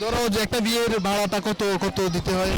ধরো যে একটা বিয়ের ভাড়াটা কত কত দিতে হয়?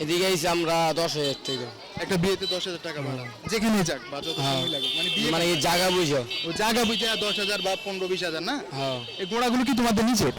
এদিকে এসে আমরা দশ হাজার টাকা। একটা বিয়েতে দশ হাজার টাকা ভাড়া। যেখানে যাক বা যত সময় লাগুক মানে বিয়ে মানে এই জায়গা বুঝো। ও জায়গা বুঝে দশ হাজার বা পনেরো বিশ হাজার না? হ্যাঁ। এই ঘোড়াগুলো কি তোমাদের নিজের?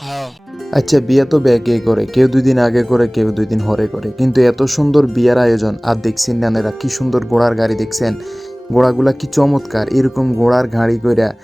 হ্যাঁ। আচ্ছা বিয়ে তো ব্যাগে করে? কেউ দুই দিন আগে করে কেউ দুই দিন হরে করে। কিন্তু এত সুন্দর বিয়ার আয়োজন। আর দেখছেন নানেরা কি সুন্দর ঘোড়ার গাড়ি দেখছেন? ঘোড়াগুলা কি চমৎকার। এরকম ঘোড়ার গাড়ি কইরা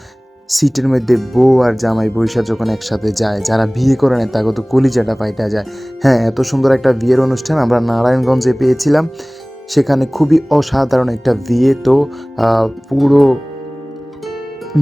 সিটের মধ্যে বউ আর জামাই বৈশা যখন একসাথে যায়, যারা বিয়ে করে নেয়, তাকে তো কলিজাটা পাইটা যায়। হ্যাঁ এত সুন্দর একটা বিয়ের অনুষ্ঠান আমরা নারায়ণগঞ্জে পেয়েছিলাম। সেখানে খুবই অসাধারণ একটা বিয়ে। তো পুরো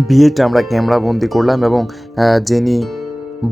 বিয়েটা আমরা ক্যামেরাবন্দি করলাম এবং যিনি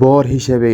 বর হিসেবে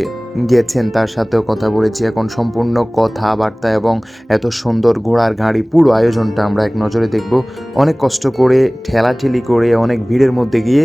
গেছেন তার সাথেও কথা বলেছি। এখন সম্পূর্ণ কথাবার্তা এবং এত সুন্দর ঘোড়ার গাড়ি পুরো আয়োজনটা আমরা এক নজরে দেখব। অনেক কষ্ট করে ঠেলাঠেলি করে অনেক ভিড়ের মধ্যে গিয়ে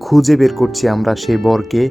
খুঁজে বের করছি আমরা সেই বরকে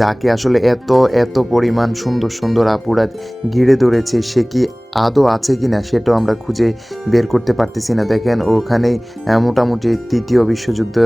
যাকে আসলে এত এত পরিমাণ সুন্দর সুন্দর আপুরা ঘিরে ধরেছে সে কি আদৌ আছে কি না সেটাও আমরা খুঁজে বের করতে পারতেছি না। দেখেন ওখানেই আহ, মোটামুটি তৃতীয় বিশ্বযুদ্ধ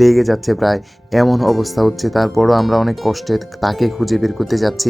লেগে যাচ্ছে প্রায় এমন অবস্থা হচ্ছে। তারপরও আমরা অনেক কষ্টে তাকে খুঁজে বের করতে যাচ্ছি।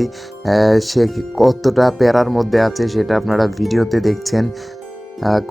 সে কতটা প্যারার মধ্যে আছে সেটা আপনারা ভিডিওতে দেখছেন।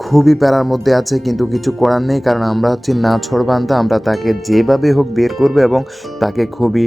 খুবই প্যারার মধ্যে আছে, কিন্তু কিছু করার নেই, কারণ আমরা হচ্ছি না ছড়বান্ধা আমরা তাকে যেভাবে হোক বের করব এবং তাকে খুবই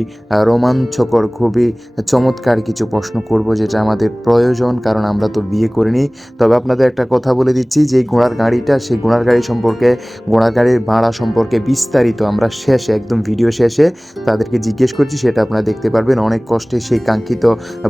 রোমাঞ্চকর, খুবই চমৎকার কিছু প্রশ্ন করব যেটা আমাদের প্রয়োজন, কারণ আমরা তো বিয়ে করিনি। তবে আপনাদের একটা কথা বলে দিচ্ছি, যে ঘোড়ার গাড়িটা, সেই ঘোড়ার গাড়ি সম্পর্কে, ঘোড়ার গাড়ির ভাড়া সম্পর্কে বিস্তারিত আমরা শেষে, একদম ভিডিও শেষে তাদেরকে জিজ্ঞেস করছি, সেটা আপনারা দেখতে পারবেন। অনেক কষ্টে সেই কাঙ্ক্ষিত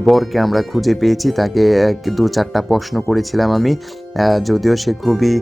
বরকে আমরা খুঁজে পেয়েছি, তাকে দু, চারটা প্রশ্ন করেছিলাম আমি। যদিও সে খুবই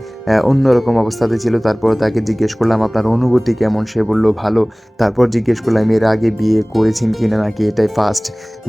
অন্যরকম অবস্থাতে ছিল তারপর তাকে জিজ্ঞেস করলাম, আপনার অনুভূতি কেমন? সে বলল, ভালো। তারপর জিজ্ঞেস করলাম, এর আগে বিয়ে করেছেন কি না নাকি? এটাই ফার্স্ট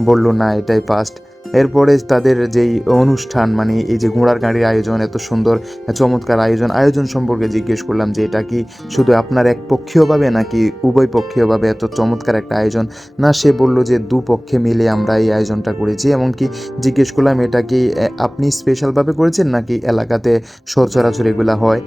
বলল, না, এটাই ফার্স্ট এরপরে তাদের যেই অনুষ্ঠান মানে এই যে ঘোড়ার গাড়ির আয়োজন, এত সুন্দর, চমৎকার আয়োজন আয়োজন সম্পর্কে জিজ্ঞেস করলাম যে এটা কি শুধু আপনার এক পক্ষীয়ভাবে নাকি উভয় পক্ষীয়ভাবে এত চমৎকার একটা আয়োজন? না, সে বলল যে দু পক্ষে মিলে আমরা এই আয়োজনটা করেছি, এমনকি জিজ্ঞেস করলাম এটা কি আপনি স্পেশালভাবে করেছেন নাকি এলাকাতে সচরাচর এগুলা হয়?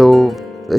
তো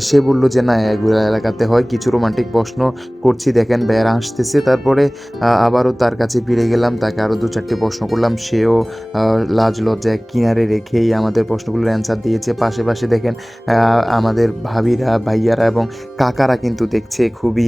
সে বলল যে, না, এগুলো এলাকাতে হয়, কিছু রোমান্টিক প্রশ্ন করছি, দেখেন বেড়া আসতেছে তারপরে আবারও তার কাছে ফিরে গেলাম, তাকে আরও দু চারটি প্রশ্ন করলাম। সেও লাজ লজ্জায় কিনারে রেখেই আমাদের প্রশ্নগুলোর অ্যান্সার দিয়েছে। পাশে পাশে দেখেন আমাদের ভাবিরা, ভাইয়ারা এবং কাকারা কিন্তু দেখছে, খুবই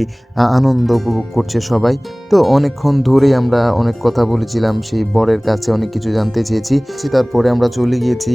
আনন্দ উপভোগ করছে সবাই। তো অনেকক্ষণ ধরেই আমরা অনেক কথা বলেছিলাম, সেই বরের কাছে অনেক কিছু জানতে চেয়েছি। তারপরে আমরা চলে গিয়েছি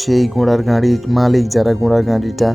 সেই ঘোড়ার গাড়ির মালিক, যারা ঘোড়ার গাড়িটা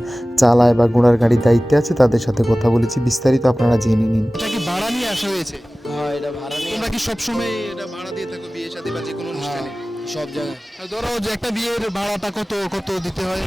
চালায় বা ঘোড়ার গাড়ির দায়িত্বে আছে তাদের সাথে কথা বলেছি বিস্তারিত আপনারা জেনে নিন। এটা কি ভাড়া নিয়ে আসা হয়েছে? হ্যাঁ এটা ভাড়া নিয়ে তোমরা কি সবসময় এটা ভাড়া দিয়ে থাকো বিয়ে শাদী বা যে কোনো হ্যাঁ অনুষ্ঠানে সব জায়গায়। ধরো যে একটা বিয়ের ভাড়াটা কত কত দিতে হয়?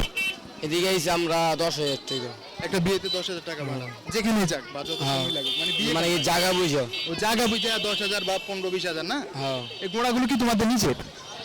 এদিকে আমরা দশ হাজার টাকা। একটা বিয়েতে দশ হাজার টাকা ভাড়া। যেখানে যাক বা যত হ্যাঁ। সময় লাগুক মানে বিয়ে মানে জায়গা বুঝো। ও জায়গা বুঝে দশ হাজার বা পনেরো বিশ হাজার না? হ্যাঁ। এই ঘোড়াগুলো কি তোমাদের নিজের?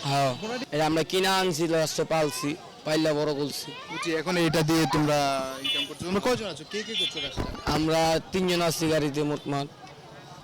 হ্যাঁ। এটা আমরা কিনা আনছি লাস্টে পালছি। পাইলা বড় করছি বুঝছি এখন এটা দিয়ে তোমরা ইনকাম করছ। তোমরা কয়জন আছো? কে কে করছ কাজটা? আমরা তিনজন আছি গাড়িতে মোটমাট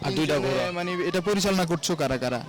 আর দুইটা ঘোড়া। মানে এটা পরিচালনা করছ কারা কারা?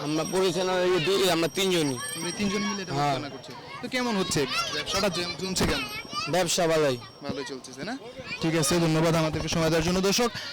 আমরা পরিচালনা এই দুই আমরা তিনজনই। তিনজন মিলে এটা হ্যাঁ। পরিচালনা করছ। তো কেমন হচ্ছে? ব্যবসাটা জম- জমছে কেন? ব্যবসা ভালোই। ভালোই চলতেছে না? ঠিক আছে ধন্যবাদ আমাদেরকে সময় দেওয়ার জন্য। দর্শক